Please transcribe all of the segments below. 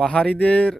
পাহাড়িদের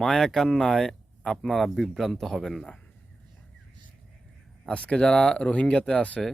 মায়া কান্নায় আপনারা বিভ্রান্ত হবেন না। আজকে যারা রোহিঙ্গাতে আছে,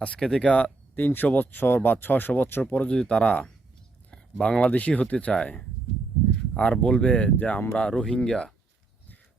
আজকে থেকে তিনশো বছর বা ছশো বছর পরে যদি তারা বাংলাদেশি হতে চায় আর বলবে যে আমরা রোহিঙ্গা,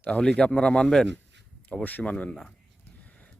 তাহলে কি আপনারা মানবেন? অবশ্যই মানবেন না।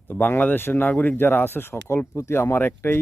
তো বাংলাদেশের নাগরিক যারা আছে, সকল প্রতি আমার একটাই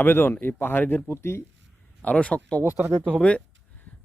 আবেদন, এই পাহাড়িদের প্রতি আরও শক্ত অবস্থা দিতে হবে।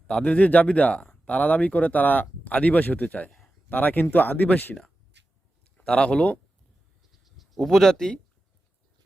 তাদের যে দাবিদা তারা দাবি করে তারা আদিবাসী হতে চায়। তারা কিন্তু আদিবাসী না। তারা হলো উপজাতি,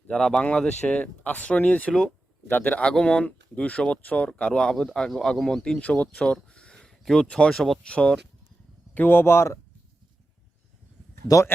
যারা বাংলাদেশে আশ্রয় নিয়েছিল, যাদের আগমন দুইশো বছর, কারও আগমন তিনশো বছর, কেউ ছয়শো বছর, কেউ আবার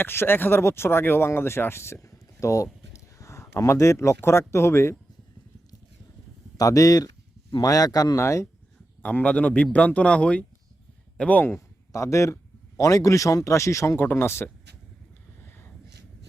একশো, এক হাজার বছর আগেও বাংলাদেশে আসছে। তো আমাদের লক্ষ্য রাখতে হবে, তাদের মায়া কান্নায় আমরা যেন বিভ্রান্ত না হই এবং তাদের অনেকগুলি সন্ত্রাসী সংগঠন আছে।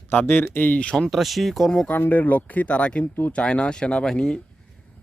তাদের এই সন্ত্রাসী কর্মকাণ্ডের লক্ষ্যে তারা কিন্তু চায় না সেনাবাহিনী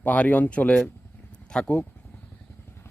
পাহাড়ি অঞ্চলে থাকুক।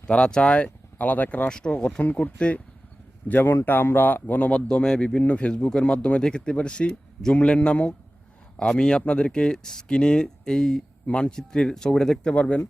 তারা চায় আলাদা একটা রাষ্ট্র গঠন করতে। যেমনটা আমরা গণমাধ্যমে, বিভিন্ন ফেসবুকের মাধ্যমে দেখতে পারছি জুমলেন নামক। আমি আপনাদেরকে স্ক্রিনে এই মানচিত্রের ছবিটা দেখতে পারবেন।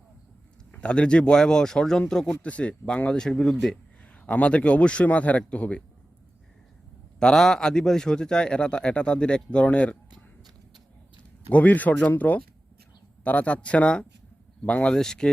তাদের যে ভয়াবহ ষড়যন্ত্র করতেছে বাংলাদেশের বিরুদ্ধে, আমাদেরকে অবশ্যই মাথায় রাখতে হবে। তারা আদিবাসী হতে চায়, এরা এটা তাদের এক ধরনের গভীর ষড়যন্ত্র। তারা চাচ্ছে না বাংলাদেশকে,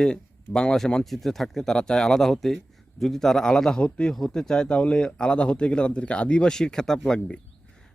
বাংলাদেশের মানচিত্রে থাকতে, তারা চায় আলাদা হতে। যদি তারা আলাদা হতে হতে চায়, তাহলে আলাদা হতে গেলে তাদেরকে আদিবাসীর খেতাব লাগবে।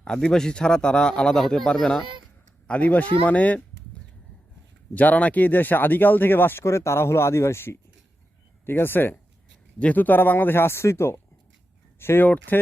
আদিবাসী ছাড়া তারা আলাদা হতে পারবে না। আদিবাসী মানে যারা নাকি এই দেশে আদিকাল থেকে বাস করে, তারা হলো আদিবাসী। ঠিক আছে? যেহেতু তারা বাংলাদেশে আশ্রিত, সেই অর্থে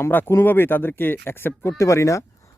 আমরা কোনোভাবেই তাদেরকে অ্যাকসেপ্ট করতে পারি না।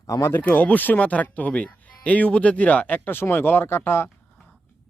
আমাদেরকে অবশ্যই মাথায় রাখতে হবে, এই উপজাতিরা একটা সময় গলার কাটা,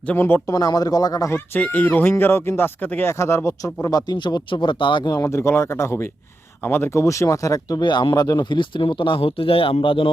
যেমন বর্তমানে আমাদের গলা কাটা হচ্ছে, এই রোহিঙ্গারাও কিন্তু আজকে থেকে এক হাজার বছর পরে বা তিনশো বছর পরে তারা কিন্তু আমাদের গলার কাটা হবে। আমাদেরকে অবশ্যই মাথায় রাখতে হবে, আমরা যেন ফিলিস্তিনের মতো না হতে যাই, আমরা যেন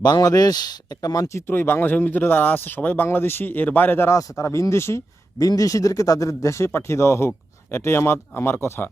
বাংলাদেশ একটা মানচিত্র, এই বাংলাদেশের ভিতরে যারা আছে, সবাই বাংলাদেশি, এর বাইরে যারা আছে, তারা বিনদেশি বিন্দেশিদেরকে তাদের দেশে পাঠিয়ে দেওয়া হোক, এটাই আমার আমার কথা।